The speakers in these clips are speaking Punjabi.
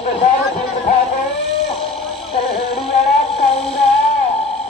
ਸਿੰਘ ਸਾਹਿਬ ਸਿੰਘ ਖਾਬੋ ਤਲਹੇੜੀ ਵਾਲਾ ਕਾਂਗਾ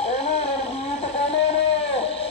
ਇਹਨੂੰ ਰਣਜੀਤ ਕਹਿੰਦੇ ਨੇ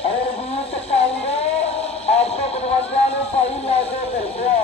ਰਣਜੀਤ ਕਾਂਗਾ ਆਪਕੋ ਬਦਵਾਜਾ ਨੂੰ ਭਾਈ ਲੈ ਕੇ ਕਰਦਿਆ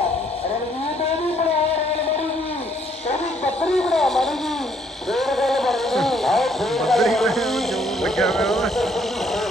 ਰਣਜੀਤ ਇਹ ਵੀ ਬਣਾ ਰੇਲ ਬਣੂਗੀ ਉਹ ਵੀ ਬੱਕਰੀ ਬਣਾ ਮਰੂਗੀ ਫੇਰ ਗੱਲ ਬਣੂਗੀ ਆਓ ਫੇਰ ਗੱਲ ਬਣੂਗੀ ਲੱਗਿਆ ਹੋਇਆ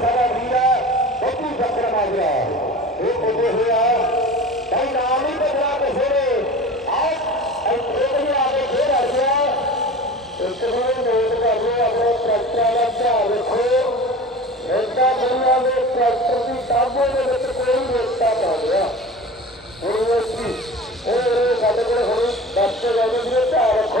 ਦਸਤੇ ਜਾਂਦੇ ਧਿਆਨ ਰੱਖੋ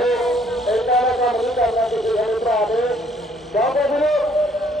ਏਦਾਂ ਦਾ ਕੰਮ ਨਹੀਂ ਕਰਨਾ ਕਿਸੇ ਹੋਰ ਭਰਾ ਦੇ ਕਿਉਂਕਿ ਵੀਰੋ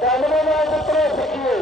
ਕੰਮ ਦੇ ਨਾਲ ਜਿੱਤਨੇ ਸਿੱਖੀਏ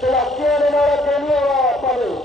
ਚਲਾਕੀਆਂ ਦੇ ਨਾਲ ਅੱਗੇ ਨਹੀਂ ਆਉਣਾ ਆਪਾਂ ਨੂੰ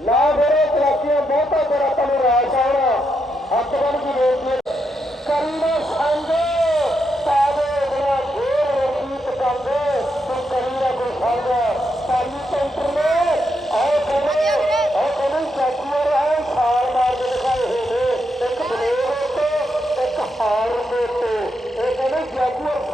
ਨਾ ਫਿਰ ਉਹ ਚਲਾਕੀਆਂ ਬਹੁਤਾ ਫਿਰ ਆਪਾਂ ਨੂੰ ਰਾਸ ਆਉਣਾ ਹੱਥ ਬਣ ਕੇ ਵੇਖ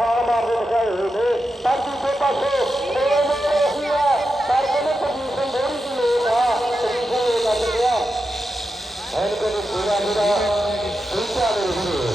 ਛਾਲ ਮਾਰ ਦਿਖਾਏ ਹੋਏ ਨੇ। ਪਰ ਦੂਜੇ ਪਾਸੇ ਇਹ ਮੇਰੇ ਉਹੀ ਆ। ਪਰ ਕਹਿੰਦੇ ਪੋਜੀਸ਼ਨ ਥੋੜੀ ਜਿਹੀ ਲੋਟ ਆ। ਪੋਜੀਸ਼ਨ ਇਹ ਗੱਲ ਗਿਆ ਐਨ ਕਹਿੰਦੇ ਪੂਰਾ ਮੇਰਾ ਦੂਜਾ ਦੇ ਰਹੇ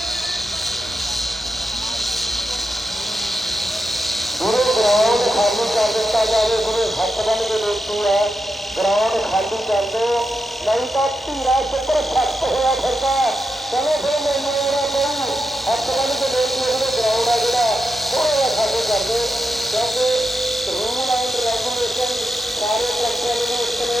ਗੁਰੂ ਗਰਾਊਂਡ ਖਾਲੀ ਕਰ ਦਿੱਤਾ ਜਾਵੇ, ਗੁਰੂ ਹੱਥ ਬੰਨ ਕੇ ਬੇਨਤੀ ਹੈ ਗਰਾਊਂਡ ਖਾਲੀ ਕਰ ਦਿਓ। ਨਹੀਂ ਤਾਂ ਧੀਰਾ ਸੁਪਰ ਸਖਤ ਹੋਇਆ ਫਿਰਦਾ। ਚਲੋ ਫਿਰ ਮੈਨੂੰ ਜਿਹੜਾ ਨੂੰ ਹੱਥ ਬੰਨ ਕੇ ਬੇਨਤੀ ਗਰਾਊਂਡ ਆ ਜਿਹੜਾ ਥੋੜਾ ਜਿਹਾ ਖਾਲੀ ਕਰ ਦਿਓ। ਕਿਉਂਕਿ ਰੂਲ ਐਂਡ ਰੈਗੂਲੇਸ਼ਨ ਸਾਰੇ ਟਰੈਕਟਰਾਂ ਦੇ ਉਸ ਨੇ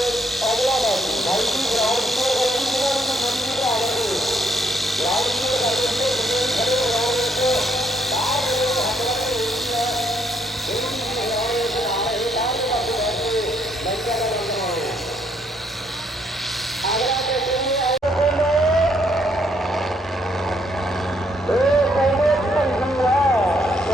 ਅਗਲਾ ਨਾ ਭਾਈ ਜੀ ਗਰਾਊਂਡ ਦੀ